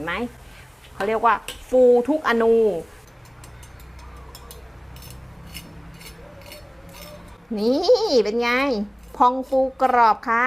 ห็นไหมเขาเรียกว่าฟูทุกอนูนี่เป็นไง พองฟูกรอบค่ะ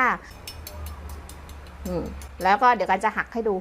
แล้วก็เดี๋ยวกันจะหักให้ดู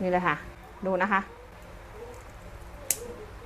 นี่เลยค่ะ ดูนะคะ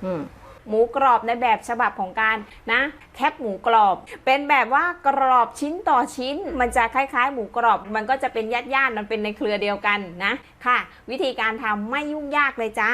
อืม หมูกรอบในแบบฉบับของการนะแคปหมูกรอบ เป็นแบบว่ากรอบชิ้นต่อชิ้น มันจะคล้ายๆ หมูกรอบ มันก็จะเป็นญาติญาติมันเป็นในเครือเดียวกันนะค่ะ วิธีการทำไม่ยุ่งยากเลยจ้า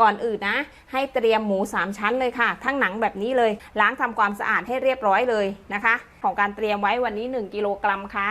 ก่อนอื่นนะ ให้เตรียมหมู 3 ชั้นเลยค่ะ ทั้งหนังแบบนี้เลยล้างทำความสะอาดให้เรียบร้อยเลยนะคะ ของการเตรียมไว้วันนี้ 1กิโลกรัมค่ะ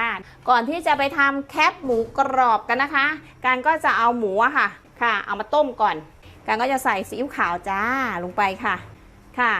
ก่อนที่จะไปทำแคปหมูกรอบกันนะคะ การก็จะเอาหมูอะค่ะค่ะ เอามาต้มก่อน การก็จะใส่ซีอิ๊วขาวจ้าลงไปค่ะ ค่ะ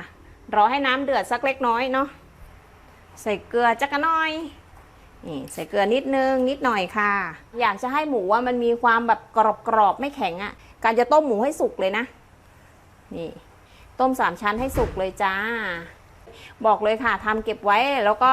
รอให้น้ำเดือดสักเล็กน้อยเนาะ ใส่เกลือจักกะน้อยนี่ใส่เกลือนิดนึงนิดหน่อยค่ะ อยากจะให้หมูว่ามันมีความแบบกรอบๆไม่แข็งอะ่ะ การจะต้มหมูให้สุกเลยนะ นี่ต้มสามชั้นให้สุกเลยจ้า บอกเลยค่ะทำเก็บไว้แล้วก็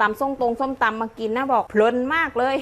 ตำส้มตรงส้มตำมากินนะบอกเพลินมากเลย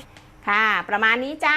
ค่ะ ประมาณนี้จ้า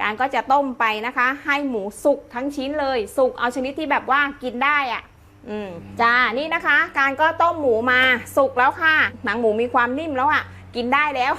การก็จะต้มไปนะคะ ให้หมูสุกทั้งชิ้นเลยสุกเอาชนิดที่แบบว่ากินได้อะ่ะอืมจ้านี่นะคะ การก็ต้มหมูมาสุกแล้วค่ะ หนังหมูมีความนิ่มแล้วอะ่ะ กินได้แล้ว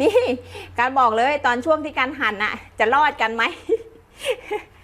นี่การบอกเลยตอนช่วงที่การหั่นอะ จะรอดกันไหม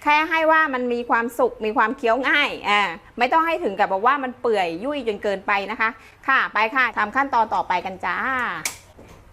แค่ให้ว่ามันมีความสุกมีความเคี้ยวง่ายอ่าไม่ต้องให้ถึงกับแบบว่ามันเปื่อยยุ่ยจนเกินไปนะคะ ค่ะไปค่ะทำขั้นตอนต่อไปกันจ้า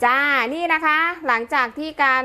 จ้านี่นะคะ หลังจากที่การ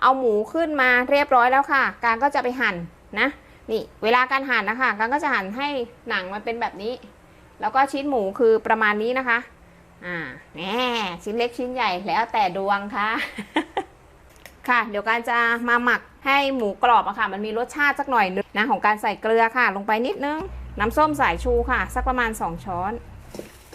เอาหมูขึ้นมาเรียบร้อยแล้วค่ะ การก็จะไปหั่นนะนี่เวลาการหั่นนะคะการก็จะหั่นให้หนังมันเป็นแบบนี้ แล้วก็ชิ้นหมูคือประมาณนี้นะคะอ่าแหมชิ้นเล็กชิ้นใหญ่แล้วแต่ดวงค่ะ ค่ะ เดี๋ยวการจะมาหมักให้หมูกรอบอะค่ะ มันมีรสชาติสักหน่อยนึงนะของการใส่เกลือค่ะ ลงไปนิดนึงน้ำส้มสายชูค่ะ สักประมาณ 2 ช้อน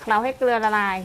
เราให้เกลือละลาย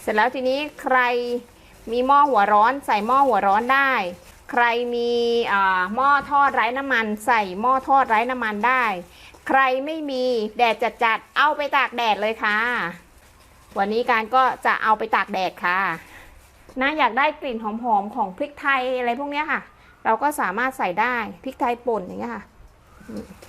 เสร็จแล้วทีนี้ใคร มีหม้อหัวร้อนใส่หม้อหัวร้อนได้ ใครมีหม้อทอดไร้น้ำมัน ใส่หม้อทอดไร้น้ำมันได้ ใครไม่มีแดดจัดๆเอาไปตากแดดเลยค่ะ วันนี้การก็จะเอาไปตากแดดค่ะนะอยากได้กลิ่นหอมๆของพริกไทยอะไรพวกนี้ค่ะ เราก็สามารถใส่ได้พริกไทยป่นอย่างเงี้ยค่ะ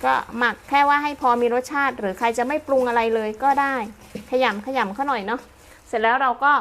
ก็หมักแค่ว่าให้พอมีรสชาติ หรือใครจะไม่ปรุงอะไรเลยก็ได้ ขยำขยำเขาหน่อยเนาะเสร็จแล้วเราก็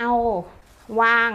เอา วาง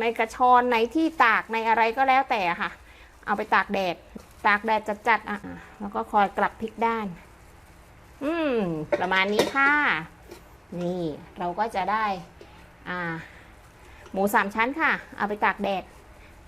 ในกระชอนในที่ตากในอะไรก็แล้วแต่ค่ะ เอาไปตากแดด ตากแดดจัดๆอะแล้วก็คอยกลับพลิกด้าน อืม ประมาณนี้ค่ะ นี่เราก็จะได้ อ่า หมูสามชั้นค่ะ เอาไปตากแดด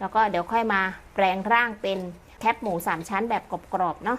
แล้วก็เดี๋ยวค่อยมาแปลงร่างเป็นแคปหมูสามชั้นแบบกรอบๆเนาะ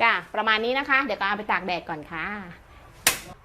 จ้ะประมาณนี้นะคะ เดี๋ยวก็เอาไปตากแดดก่อนค่ะ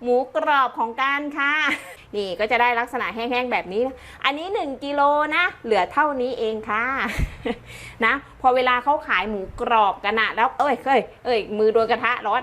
หมูกรอบของการค่ะ นี่ก็จะได้ลักษณะแห้งๆแบบนี้ อันนี้ 1กิโลนะ เหลือเท่านี้เองค่ะนะพอเวลาเขาขายหมูกรอบกันอะแล้วเอ้ยเอ้ยเอ้ยมือโดนกระทะร้อน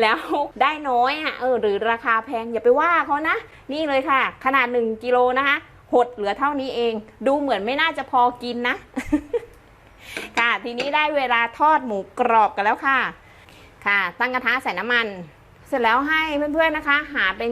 แล้วได้น้อยอะเออหรือราคาแพงอย่าไปว่าเขานะ นี่เลยค่ะ ขนาด 1กิโลนะคะหดเหลือเท่านี้เอง ดูเหมือนไม่น่าจะพอกินนะ ค่ะทีนี้ได้เวลาทอดหมูกรอบกันแล้วค่ะ ค่ะ ตั้งกระทะใส่น้ำมัน เสร็จแล้วให้เพื่อนๆนะคะ หาเป็น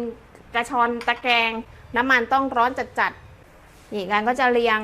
กระชอนตะแกรงน้ำมันต้องร้อนจัดๆนี่การก็จะเรียง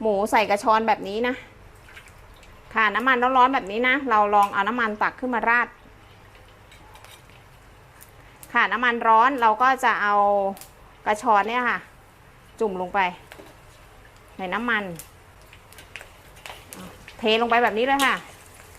หมูใส่กระชอนแบบนี้นะ ค่ะน้ำมันร้อนๆแบบนี้นะ เราลองเอาน้ำมันตักขึ้นมาราด ค่ะน้ำมันร้อนเราก็จะเอากระชอนเนี่ยค่ะ จุ่มลงไป ในน้ำมัน เทลงไปแบบนี้เลยค่ะ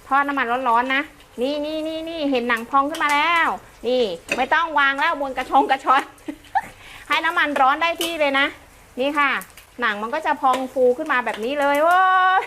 ทอดน้ำมันร้อนๆนะ นี่นี่นี่นี่เห็นหนังพองขึ้นมาแล้ว นี่ไม่ต้องวางแล้วบนกระชงกระชอน ให้น้ำมันร้อนได้ที่เลยนะ นี่ค่ะ หนังมันก็จะพองฟูขึ้นมาแบบนี้เลยโอ้ย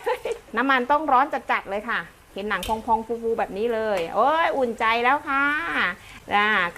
น้ำมันต้องร้อนจัดๆเลยค่ะ เห็นหนังพองๆฟูๆแบบนี้เลย โอ้ยอุ่นใจแล้วค่ะ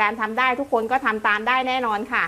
การทำได้ทุกคนก็ทำตามได้แน่นอนค่ะ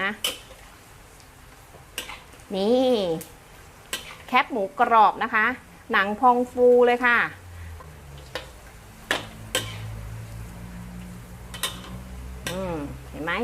นะนี่ แคปหมูกรอบนะคะ หนังพองฟูเลยค่ะ อืมเห็น ไหม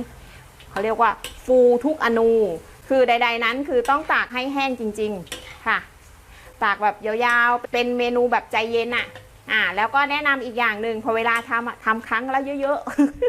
เขาเรียกว่าฟูทุกอนู คือใด ๆนั้นคือต้องตากให้แห้งจริง ๆ ค่ะ ตากแบบยาวๆ เป็นเมนูแบบใจเย็นอะ่ะอ่า แล้วก็แนะนำอีกอย่างหนึ่งพอเวลาทำทำครั้งแล้วเยอะ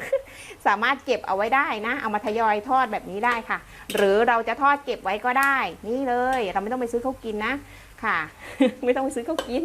ๆ สามารถเก็บเอาไว้ได้นะ เอามาทยอยทอดแบบนี้ได้ค่ะ หรือเราจะทอดเก็บไว้ก็ได้ นี่เลย เราไม่ต้องไปซื้อเขากินนะ ค่ะ ไม่ต้องไปซื้อเขากิน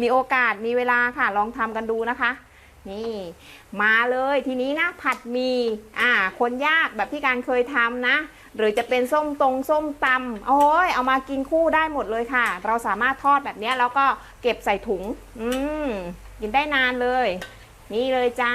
มีโอกาสมีเวลาค่ะ ลองทำกันดูนะคะ นี่ มาเลยทีนี้นะผัดมีอ่า คนยากแบบที่การเคยทำนะ หรือจะเป็นส้มตรงส้มตำโอ้ยเอามากินคู่ได้หมดเลยค่ะ เราสามารถทอดแบบนี้แล้วก็เก็บใส่ถุง อืมกินได้นานเลย นี่เลยจ้า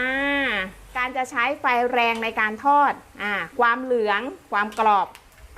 การจะใช้ไฟแรงในการทอดอ่าความเหลืองความกรอบ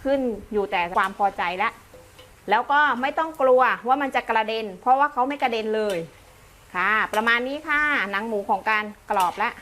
ขึ้นอยู่แต่ความพอใจแล้วแล้วก็ไม่ต้องกลัวว่ามันจะกระเด็น เพราะว่าเขาไม่กระเด็นเลย ค่ะ ประมาณนี้ค่ะ หนังหมูของการกรอบแล้ว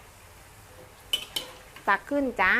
ตักขึ้นจ้า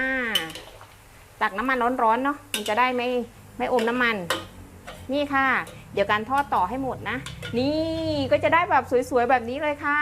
ตักน้ำมันร้อนๆเนาะ มันจะได้ไม่ไม่อมน้ำมัน นี่ค่ะ เดี๋ยวการทอดต่อให้หมดนะ นี่ก็จะได้แบบสวยๆแบบนี้เลยค่ะ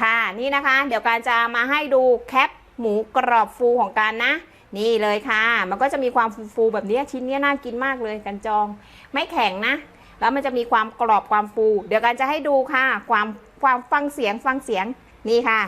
ค่ะ นี่นะคะ เดี๋ยวการจะมาให้ดูแคปหมูกรอบฟูของการนะ นี่เลยค่ะ มันก็จะมีความฟูๆแบบนี้ชิ้นนี้น่ากินมากเลยกันจอง ไม่แข็งนะ แล้วมันจะมีความกรอบความฟู เดี๋ยวการจะให้ดูค่ะ ความ ความฟังเสียงฟังเสียงนี่ค่ะ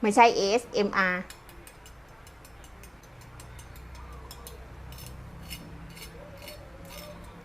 ไม่ใช่ ASMR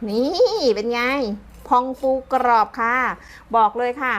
นี่เป็นไง พองฟูกรอบค่ะ บอกเลยค่ะ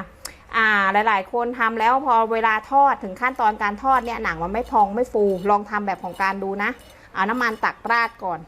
อ่าหลาย ๆ คนทำแล้วพอเวลาทอดถึงขั้นตอนการทอดเนี่ยหนังมันไม่พองไม่ฟู ลองทำแบบของการดูนะ เอาน้ำมันตักราดก่อน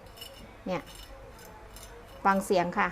เนี่ย ฟังเสียงค่ะ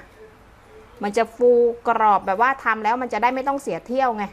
มันจะฟูกรอบแบบว่าทำแล้วมันจะได้ไม่ต้องเสียเที่ยวไง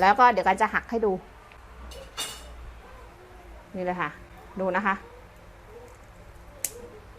แล้วก็เดี๋ยวกันจะหักให้ดู นี่เลยค่ะ ดูนะคะ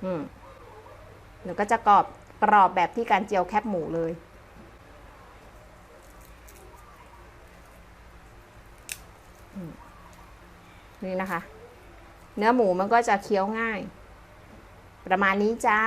อืมเดี๋ยวก็จะกรอบกรอบแบบที่การเจียวแคบหมูเลย อืม นี่นะคะ เนื้อหมูมันก็จะเคี้ยวง่าย ประมาณนี้จ้า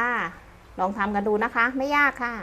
ลองทำกันดูนะคะ ไม่ยากค่ะ